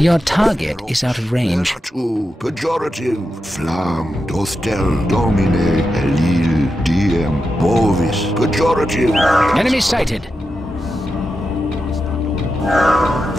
Your target is out of range. Pejorative, flam, dostel, domine, elil, diem, bovis, pejorative, Enemy sighted.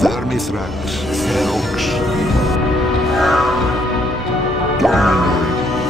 vermithrax, ferox,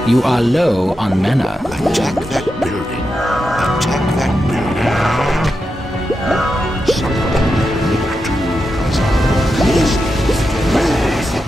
You are low on mana. attack that building,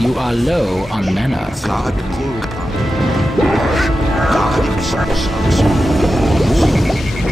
You are low on mana. God God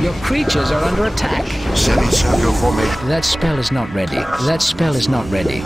Your creatures are under attack. Semicircle formation. That spell is not ready. That spell is not ready.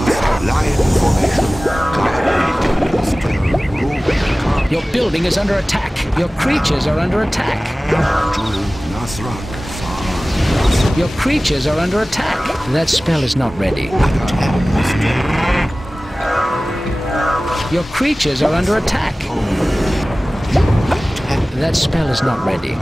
Lion formation. Your building is under attack. Your creatures are under attack. Your creatures are under attack. That spell is not ready. Your creatures are under attack. That spell is not ready.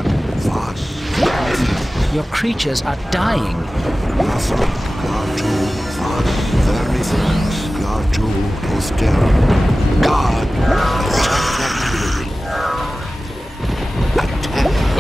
Your creatures are dying.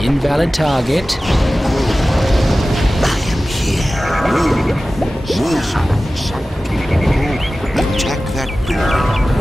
Invalid target. I am here. Attack that building.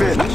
Group three.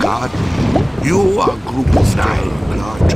God, you are group of nine.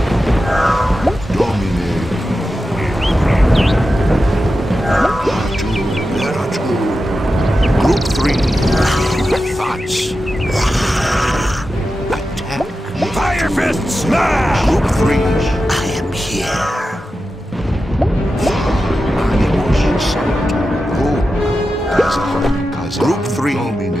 Gaza. Gaza. Group three. Domine.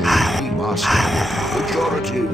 Master. Majority.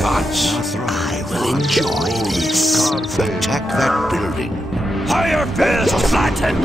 Thoughts. I will enjoy this. Attack that building. Fire Fist Flatten!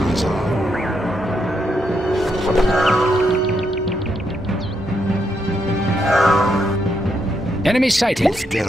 Enemy sighted. Del.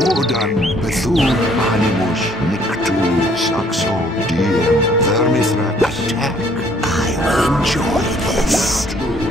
Wodan. Bethune. Animus. Nictu. Saxo. Diem. Vermithrax. Attack. I will enjoy this.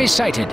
Enemy sighted.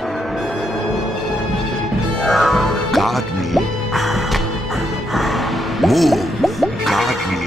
Guard me. Move. Guard me.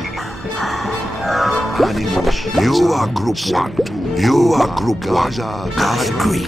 Animus. You are group one. You are group one. I agree.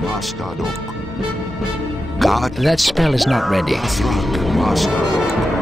Master Dog. Guard That spell is not ready. Master Dog.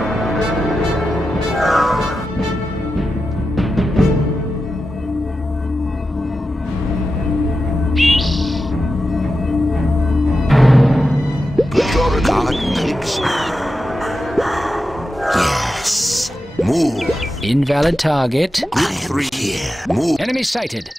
Move. Invalid target. Group three. Here. Move. Enemy sighted.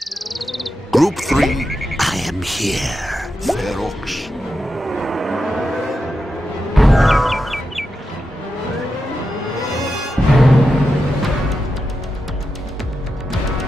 Group three. I am here. Ferox.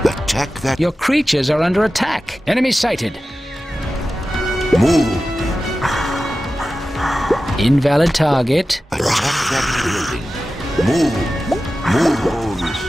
Attack that. Your creatures are under attack. Enemy sighted. Move. Invalid target. Attack that building. Move. Move, Ovis.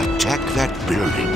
Attack that building.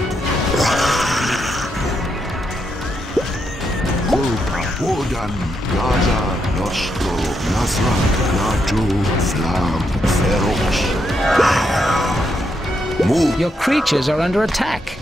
Kulpa, Wodan, Gaza, Nostro, Nathrak, Natu, Flam, Ferox. Move. Your creatures are under attack.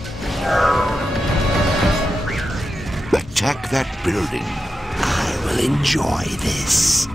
Attack that building. I will enjoy this.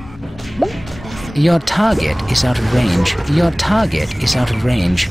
Your target is out of range. Your target is out of range.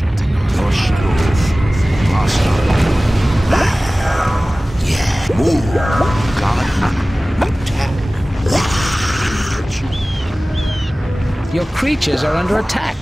Your creatures are under attack.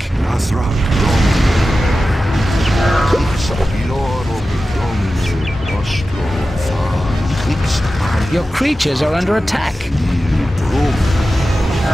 Your creatures are under attack.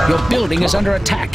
Your building is under attack.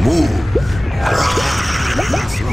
Move.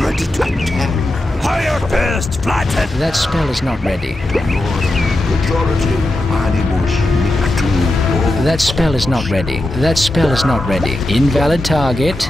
Ready to attack. Fire fist flattened. That spell is not ready. Majority. Animus. Nictu. That spell is not ready. That spell is not ready. Invalid target.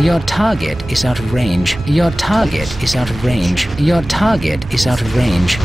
Your target is out of range. Your target is out of range. Your target is out of range.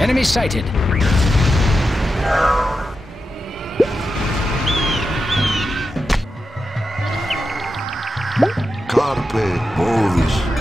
Enemy sighted. Carpe Bovis.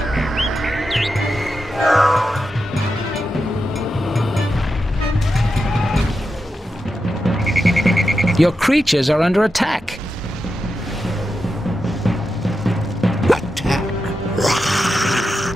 Your creatures are under. Attack.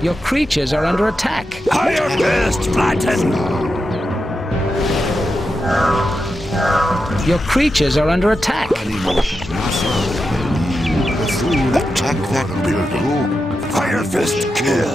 Your creatures are under attack. Fire fist flattened. Your creatures are under attack. Attack that building. Fire fist kill.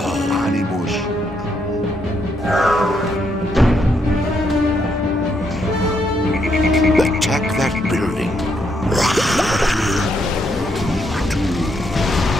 Attack that building.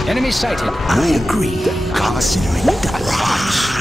Enemy sighted. I agree. Consider it done.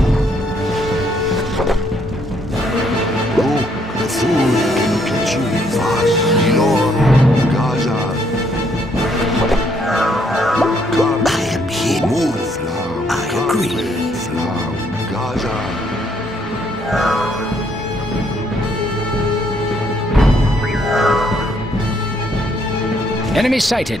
Enemy sighted.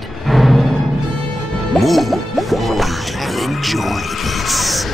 Move. I will enjoy this.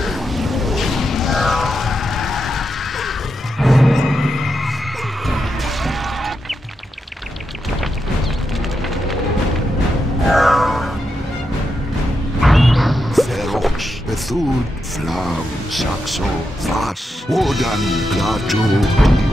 Ferox, Bethune, Flam, Saxo, Vas, Wodan, Gato,